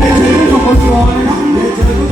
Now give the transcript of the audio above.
เรียนเชิญทุกคนก่อนนะครับ